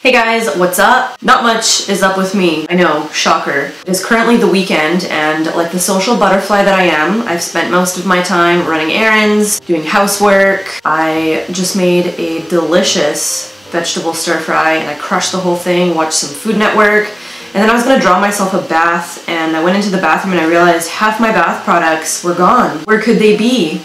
Hey guys, what's up? Not much is up with me. I know, shocker. It is currently the weekend and like the social butterfly that I am, I've spent most of my time running errands, doing housework. I just made a delicious vegetable stir fry and I crushed the whole thing, watched some Food Network, and then I was gonna draw myself a bath and I went into the bathroom and I realized half my bath products were gone. Where could they be?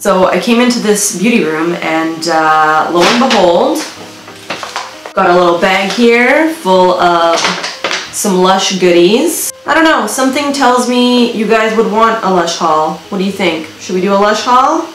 So I came into this beauty room and uh, lo and behold, Got a little bag here full of some Lush goodies. I don't know, something tells me you guys would want a Lush haul. What do you think? Should we do a Lush haul?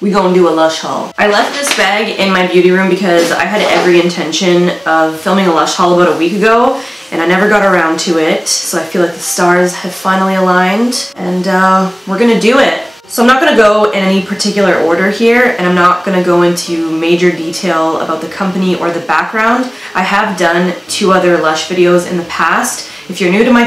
We gonna do a Lush haul. I left this bag in my beauty room because I had every intention of filming a Lush haul about a week ago and I never got around to it. So I feel like the stars have finally aligned and uh, we're gonna do it. So I'm not going to go in any particular order here and I'm not going to go into major detail about the company or the background. I have done two other Lush videos in the past. If you're new to my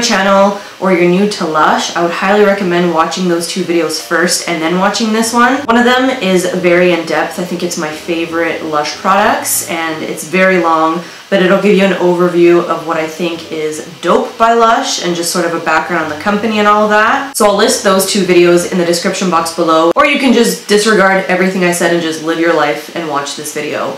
channel or you're new to Lush, I would highly recommend watching those two videos first and then watching this one. One of them is very in-depth. I think it's my favorite Lush products and it's very long but it'll give you an overview of what I think is dope by Lush and just sort of a background on the company and all that. So I'll list those two videos in the description box below, or you can just disregard everything I said and just live your life and watch this video.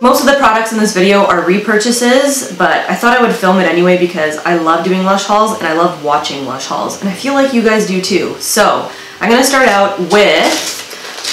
Most of the products in this video are repurchases, but I thought I would film it anyway because I love doing Lush hauls and I love watching Lush hauls, and I feel like you guys do too. So I'm gonna start out with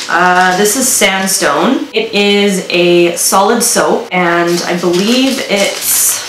uh, this is Sandstone. It is a solid soap and I believe it's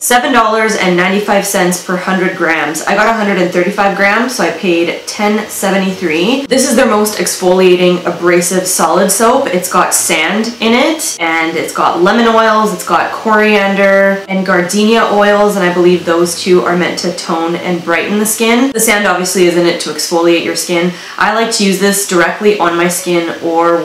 $7.95 per 100 grams. I got 135 grams, so I paid $10.73. This is their most exfoliating abrasive solid soap. It's got sand in it, and it's got lemon oils, it's got coriander and gardenia oils, and I believe those two are meant to tone and brighten the skin. The sand obviously is in it to exfoliate your skin. I like to use this directly on my skin or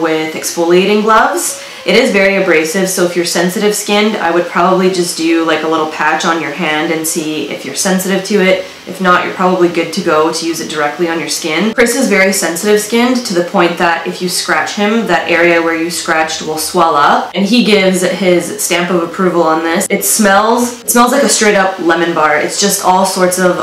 with exfoliating gloves. It is very abrasive, so if you're sensitive skinned, I would probably just do like a little patch on your hand and see if you're sensitive to it. If not, you're probably good to go to use it directly on your skin. Chris is very sensitive skinned to the point that if you scratch him, that area where you scratched will swell up. And he gives his stamp of approval on this. It smells, it smells like a straight up lemon bar. It's just all sorts of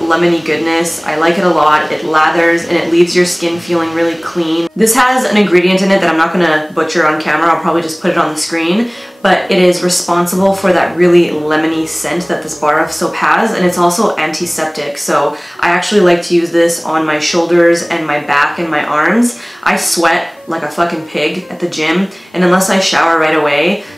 lemony goodness. I like it a lot. It lathers and it leaves your skin feeling really clean. This has an ingredient in it that I'm not gonna butcher on camera. I'll probably just put it on the screen, but it is responsible for that really lemony scent that this bar of soap has, and it's also antiseptic. So I actually like to use this on my shoulders and my back and my arms. I sweat like a fucking pig at the gym, and unless I shower right away,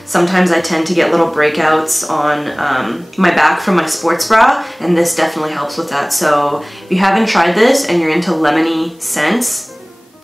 sometimes I tend to get little breakouts on um, my back from my sports bra, and this definitely helps with that. So if you haven't tried this and you're into lemony scents,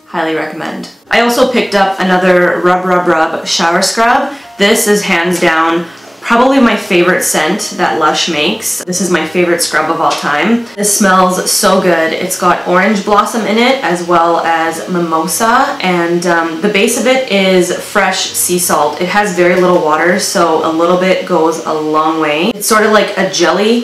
highly recommend. I also picked up another Rub Rub Rub shower scrub. This is hands down Probably my favorite scent that Lush makes. This is my favorite scrub of all time. This smells so good. It's got orange blossom in it as well as mimosa and um, the base of it is fresh sea salt. It has very little water so a little bit goes a long way. It's sort of like a jelly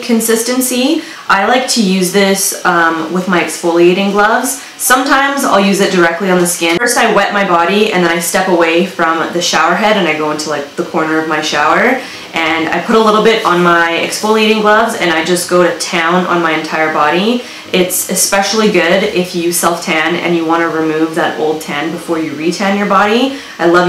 consistency. I like to use this um, with my exfoliating gloves. Sometimes I'll use it directly on the skin. First I wet my body and then I step away from the shower head and I go into like the corner of my shower and I put a little bit on my exfoliating gloves and I just go to town on my entire body. It's especially good if you self-tan and you want to remove that old tan before you retan your body. I love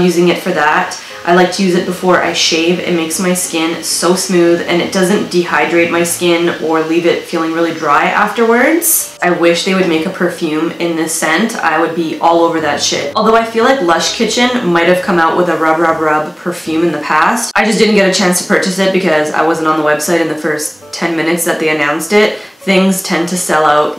using it for that. I like to use it before I shave. It makes my skin so smooth and it doesn't dehydrate my skin or leave it feeling really dry afterwards. I wish they would make a perfume in this scent. I would be all over that shit. Although I feel like Lush Kitchen might have come out with a Rub Rub Rub perfume in the past. I just didn't get a chance to purchase it because I wasn't on the website in the first 10 minutes that they announced it things tend to sell out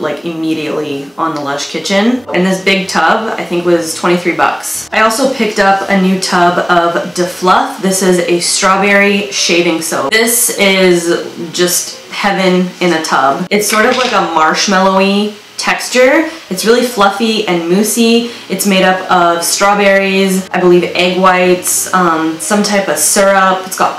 like immediately on the Lush Kitchen. And this big tub, I think was 23 bucks. I also picked up a new tub of D'Fluff. This is a strawberry shaving soap. This is just heaven in a tub. It's sort of like a marshmallowy texture. It's really fluffy and moussey. It's made up of strawberries, I believe egg whites, um, some type of syrup. It's got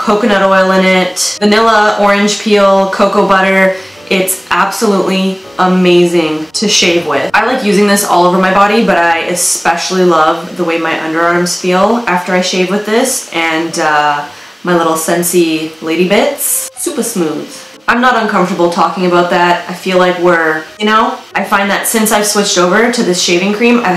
coconut oil in it, vanilla, orange peel, cocoa butter. It's absolutely amazing to shave with. I like using this all over my body, but I especially love the way my underarms feel after I shave with this. And uh, my little Scentsy Lady Bits. Super smooth. I'm not uncomfortable talking about that. I feel like we're, you know, I find that since I've switched over to this shaving cream, I've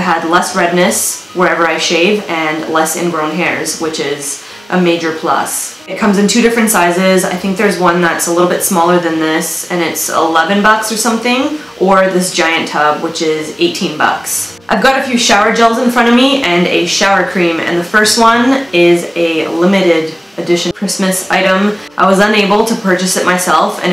had less redness wherever I shave and less ingrown hairs, which is a major plus. It comes in two different sizes. I think there's one that's a little bit smaller than this and it's 11 bucks or something, or this giant tub, which is 18 bucks. I've got a few shower gels in front of me and a shower cream, and the first one is a limited edition Christmas item. I was unable to purchase it myself, and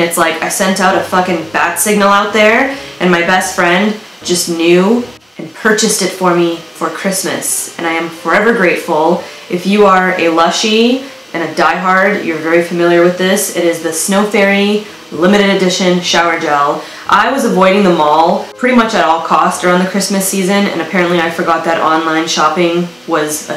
it's like I sent out a fucking bat signal out there, and my best friend just knew and purchased it for me for Christmas, and I am forever grateful. If you are a Lushy and a diehard, you're very familiar with this. It is the Snow Fairy limited edition shower gel. I was avoiding the mall pretty much at all costs around the Christmas season and apparently I forgot that online shopping was a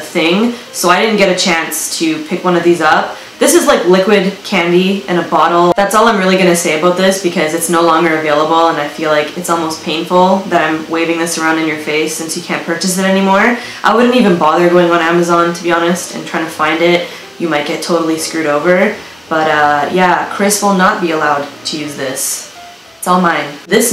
thing so I didn't get a chance to pick one of these up. This is like liquid candy in a bottle. That's all I'm really gonna say about this because it's no longer available and I feel like it's almost painful that I'm waving this around in your face since you can't purchase it anymore. I wouldn't even bother going on Amazon to be honest and trying to find it. You might get totally screwed over. But uh, yeah, Chris will not be allowed to use this. It's all mine. This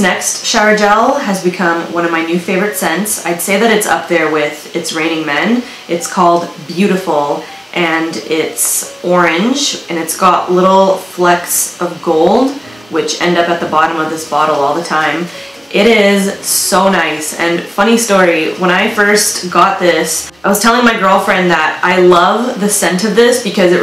next shower gel has become one of my new favorite scents. I'd say that it's up there with It's Raining Men. It's called Beautiful and it's orange and it's got little flecks of gold which end up at the bottom of this bottle all the time. It is so nice and funny story, when I first got this, I was telling my girlfriend that I love the scent of this because it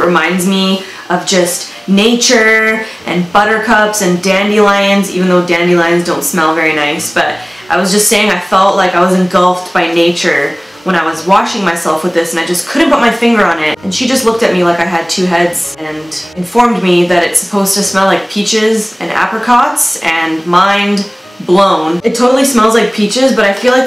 reminds me of just nature and buttercups and dandelions, even though dandelions don't smell very nice. But I was just saying I felt like I was engulfed by nature when I was washing myself with this and I just couldn't put my finger on it. And she just looked at me like I had two heads and informed me that it's supposed to smell like peaches and apricots and mind blown. It totally smells like peaches, but I feel like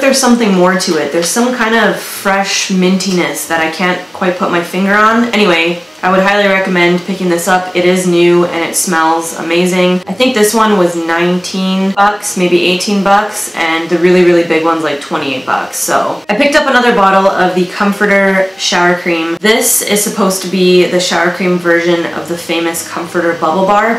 there's something more to it. There's some kind of fresh mintiness that I can't quite put my finger on. Anyway, I would highly recommend picking this up. It is new and it smells amazing. I think this one was 19 bucks, maybe 18 bucks, and the really, really big one's like 28 bucks. So I picked up another bottle of the Comforter shower cream. This is supposed to be the shower cream version of the famous Comforter Bubble Bar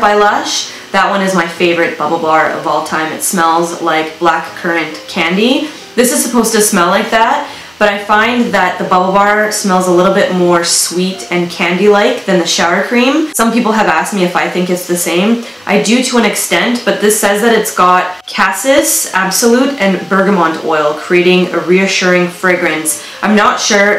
by Lush. That one is my favorite bubble bar of all time. It smells like black currant candy. This is supposed to smell like that, but I find that the bubble bar smells a little bit more sweet and candy-like than the shower cream. Some people have asked me if I think it's the same. I do to an extent, but this says that it's got cassis, absolute, and bergamot oil, creating a reassuring fragrance. I'm not sure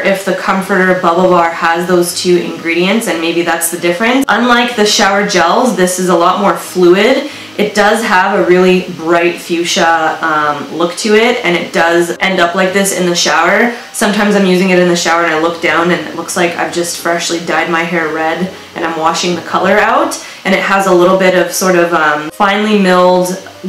if the Comforter Bubble Bar has those two ingredients, and maybe that's the difference. Unlike the shower gels, this is a lot more fluid it does have a really bright fuchsia um, look to it and it does end up like this in the shower. Sometimes I'm using it in the shower and I look down and it looks like I've just freshly dyed my hair red and I'm washing the color out and it has a little bit of sort of um, finely milled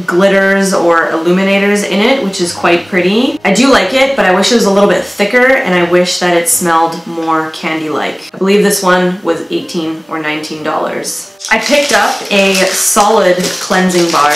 glitters or illuminators in it, which is quite pretty. I do like it, but I wish it was a little bit thicker and I wish that it smelled more candy-like. I believe this one was 18 or $19. I picked up a solid cleansing bar.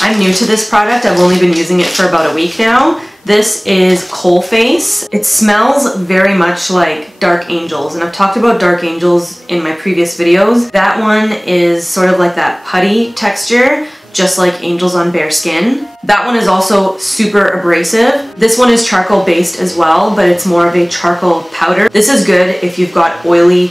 I'm new to this product. I've only been using it for about a week now. This is Coalface. It smells very much like Dark Angels, and I've talked about Dark Angels in my previous videos. That one is sort of like that putty texture, just like Angels on Bare Skin. That one is also super abrasive. This one is charcoal based as well, but it's more of a charcoal powder. This is good if you've got oily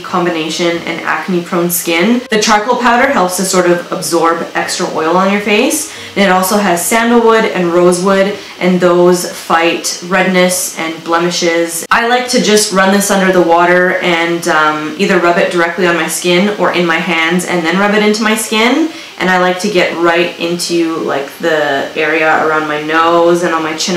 combination and acne prone skin. The charcoal powder helps to sort of absorb extra oil on your face. And it also has sandalwood and rosewood and those fight redness and blemishes. I like to just run this under the water and um, either rub it directly on my skin or in my hands and then rub it into my skin and I like to get right into like the area around my nose and on my chin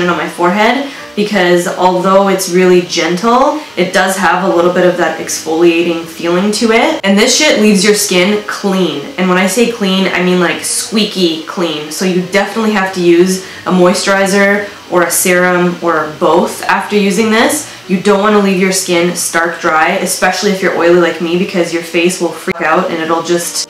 and on my forehead because although it's really gentle, it does have a little bit of that exfoliating feeling to it. And this shit leaves your skin clean. And when I say clean, I mean like squeaky clean. So you definitely have to use a moisturizer or a serum or both after using this. You don't want to leave your skin stark dry, especially if you're oily like me because your face will freak out and it'll just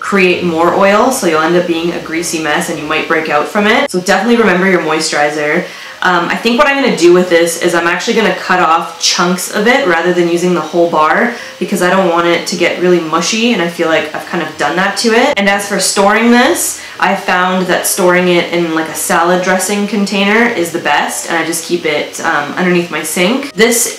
create more oil so you'll end up being a greasy mess and you might break out from it. So definitely remember your moisturizer. Um, I think what I'm going to do with this is I'm actually going to cut off chunks of it rather than using the whole bar because I don't want it to get really mushy and I feel like I've kind of done that to it. And as for storing this, I found that storing it in like a salad dressing container is the best and I just keep it um, underneath my sink. This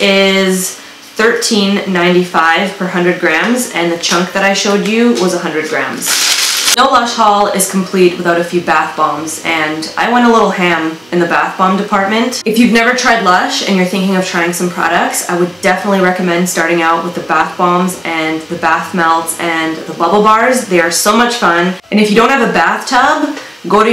is $13.95 per 100 grams and the chunk that I showed you was 100 grams. No Lush haul is complete without a few bath bombs, and I went a little ham in the bath bomb department. If you've never tried Lush and you're thinking of trying some products, I would definitely recommend starting out with the bath bombs and the bath melts and the bubble bars. They are so much fun. And if you don't have a bathtub, go to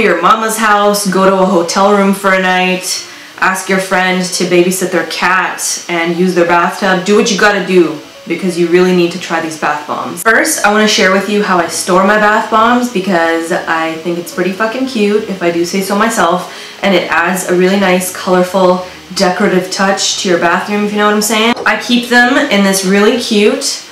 your mama's house, go to a hotel room for a night, ask your friend to babysit their cat and use their bathtub. Do what you gotta do because you really need to try these bath bombs. First, I want to share with you how I store my bath bombs because I think it's pretty fucking cute, if I do say so myself, and it adds a really nice, colorful, decorative touch to your bathroom, if you know what I'm saying. I keep them in this really cute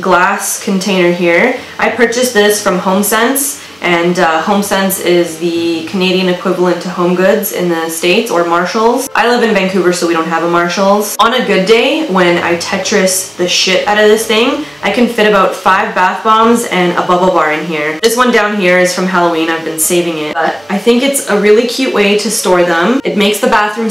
glass container here. I purchased this from HomeSense and uh, HomeSense is the Canadian equivalent to Home Goods in the States or Marshalls. I live in Vancouver so we don't have a Marshalls. On a good day when I Tetris the shit out of this thing, I can fit about five bath bombs and a bubble bar in here. This one down here is from Halloween, I've been saving it. But I think it's a really cute way to store them. It makes the bathroom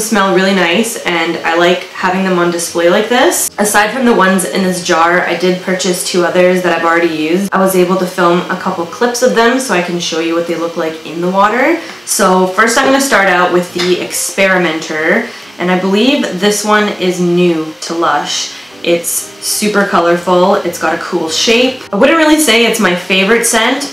smell really nice and I like having them on display like this. Aside from the ones in this jar, I did purchase two others that I've already used. I was able to film a couple clips of them so I can show you what they look like in the water. So first I'm going to start out with the Experimenter, and I believe this one is new to Lush. It's super colorful, it's got a cool shape. I wouldn't really say it's my favorite scent,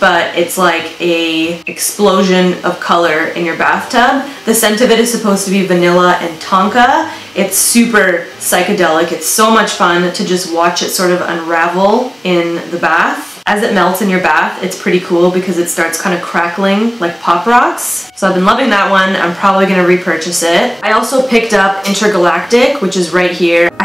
but it's like a explosion of color in your bathtub. The scent of it is supposed to be vanilla and tonka. It's super psychedelic, it's so much fun to just watch it sort of unravel in the bath. As it melts in your bath, it's pretty cool because it starts kind of crackling like pop rocks. So I've been loving that one. I'm probably gonna repurchase it. I also picked up Intergalactic, which is right here. I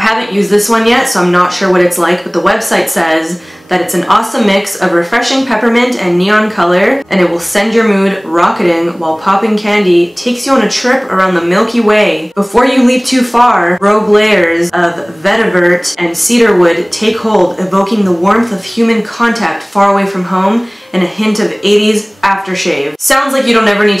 haven't used this one yet, so I'm not sure what it's like, but the website says that it's an awesome mix of refreshing peppermint and neon color, and it will send your mood rocketing while popping candy takes you on a trip around the Milky Way. Before you leap too far, rogue layers of vetiver and cedarwood take hold, evoking the warmth of human contact far away from home and a hint of 80s aftershave. Sounds like you don't ever need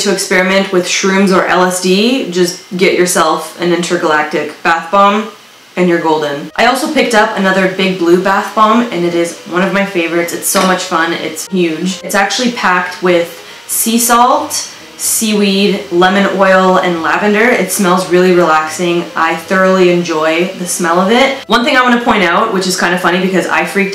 to experiment with shrooms or LSD, just get yourself an intergalactic bath bomb and you're golden. I also picked up another Big Blue bath bomb and it is one of my favorites. It's so much fun. It's huge. It's actually packed with sea salt, seaweed, lemon oil, and lavender. It smells really relaxing. I thoroughly enjoy the smell of it. One thing I want to point out, which is kind of funny because I freaked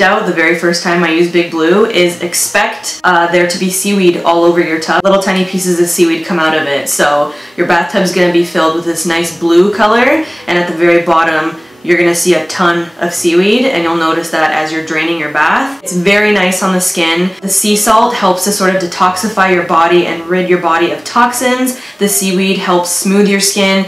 out the very first time I used Big Blue, is expect uh, there to be seaweed all over your tub. Little tiny pieces of seaweed come out of it. So your bathtub's going to be filled with this nice blue color and at the very bottom you're gonna see a ton of seaweed and you'll notice that as you're draining your bath. It's very nice on the skin. The sea salt helps to sort of detoxify your body and rid your body of toxins. The seaweed helps smooth your skin.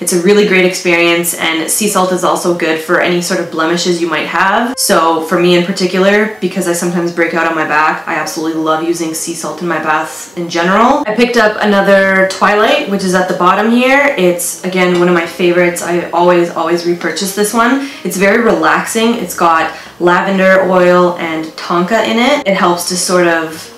It's a really great experience and sea salt is also good for any sort of blemishes you might have. So for me in particular, because I sometimes break out on my back, I absolutely love using sea salt in my baths in general. I picked up another Twilight, which is at the bottom here. It's, again, one of my favorites. I always, always repurchase this one one. It's very relaxing. It's got lavender oil and tonka in it. It helps to sort of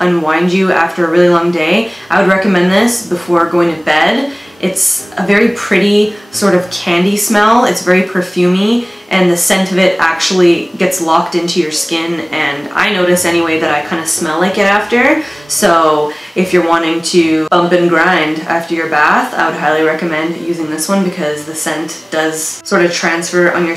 unwind you after a really long day. I would recommend this before going to bed. It's a very pretty sort of candy smell. It's very perfumey and the scent of it actually gets locked into your skin and I notice anyway that I kind of smell like it after. So if you're wanting to bump and grind after your bath, I would highly recommend using this one because the scent does sort of transfer on your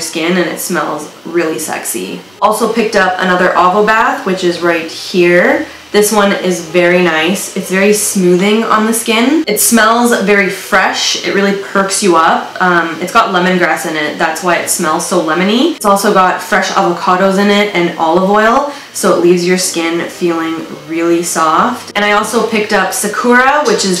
skin and it smells really sexy. Also picked up another Avobath, which is right here. This one is very nice. It's very smoothing on the skin. It smells very fresh. It really perks you up. Um, it's got lemongrass in it. That's why it smells so lemony. It's also got fresh avocados in it and olive oil so it leaves your skin feeling really soft. And I also picked up Sakura, which is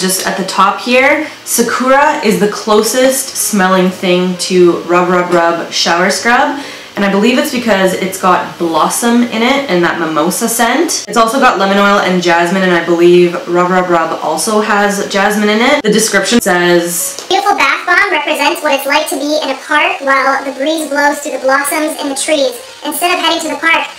just at the top here. Sakura is the closest smelling thing to Rub Rub Rub Shower Scrub. And I believe it's because it's got blossom in it and that mimosa scent. It's also got lemon oil and jasmine and I believe Rub Rub Rub also has jasmine in it. The description says, Beautiful bath bomb represents what it's like to be in a park while the breeze blows through the blossoms in the trees. Instead of heading to the park,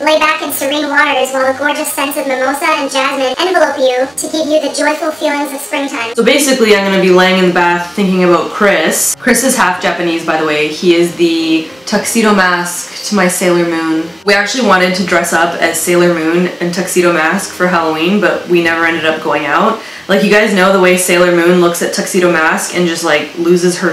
lay back in serene waters while the gorgeous scents of mimosa and jasmine envelope you to give you the joyful feelings of springtime. So basically I'm going to be laying in the bath thinking about Chris. Chris is half Japanese by the way. He is the tuxedo mask to my Sailor Moon. We actually wanted to dress up as Sailor Moon and tuxedo mask for Halloween but we never ended up going out. Like you guys know the way Sailor Moon looks at tuxedo mask and just like loses her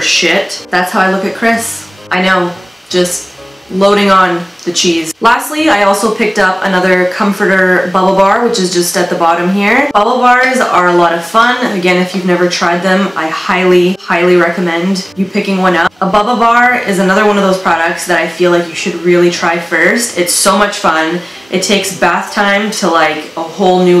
shit. That's how I look at Chris. I know, just loading on the cheese. Lastly, I also picked up another Comforter Bubble Bar, which is just at the bottom here. Bubble bars are a lot of fun. Again, if you've never tried them, I highly, highly recommend you picking one up. A Bubble Bar is another one of those products that I feel like you should really try first. It's so much fun. It takes bath time to like a whole new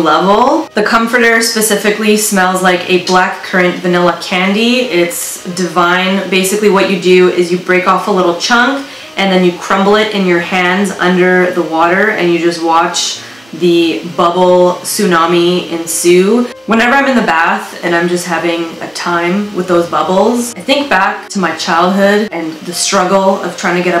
level. The Comforter specifically smells like a black currant vanilla candy. It's divine. Basically what you do is you break off a little chunk and then you crumble it in your hands under the water and you just watch the bubble tsunami ensue. Whenever I'm in the bath and I'm just having a time with those bubbles, I think back to my childhood and the struggle of trying to get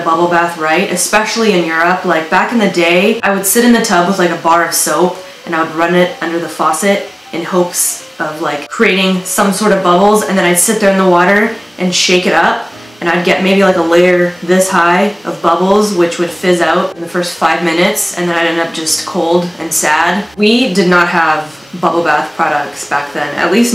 a bubble bath right, especially in Europe. Like back in the day, I would sit in the tub with like a bar of soap and I would run it under the faucet in hopes of like creating some sort of bubbles and then I'd sit there in the water and shake it up and I'd get maybe like a layer this high of bubbles which would fizz out in the first five minutes and then I'd end up just cold and sad. We did not have bubble bath products back then, at least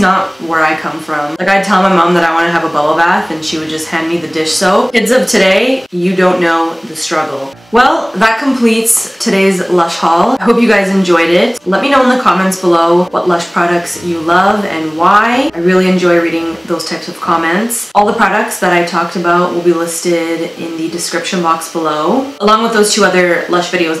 not where I come from. Like I'd tell my mom that I want to have a bubble bath and she would just hand me the dish soap. Kids of today, you don't know the struggle. Well, that completes today's Lush haul. I hope you guys enjoyed it. Let me know in the comments below what Lush products you love and why. I really enjoy reading those types of comments. All the products that I talked about will be listed in the description box below, along with those two other Lush videos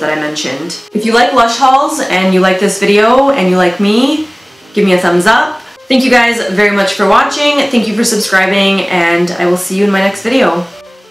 that I mentioned. If you like Lush hauls and you like this video and you like me me, give me a thumbs up. Thank you guys very much for watching. Thank you for subscribing and I will see you in my next video.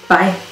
Bye.